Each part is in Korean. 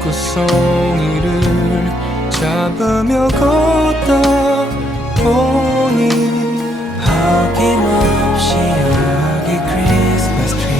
꽃송이를 잡으며 걷다 보니 어김없이 여기 크리스마스 트리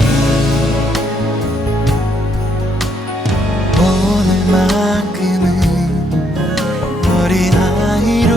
오늘만큼은 어린아이로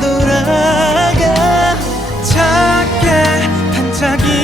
돌아가 작게 반짝이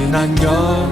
지난 겨울날로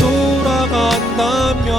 돌아간다면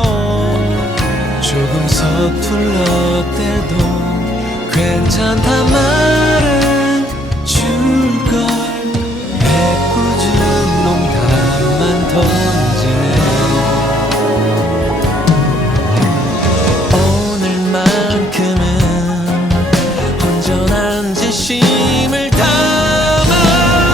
조금 서툴렀대도 괜찮단 말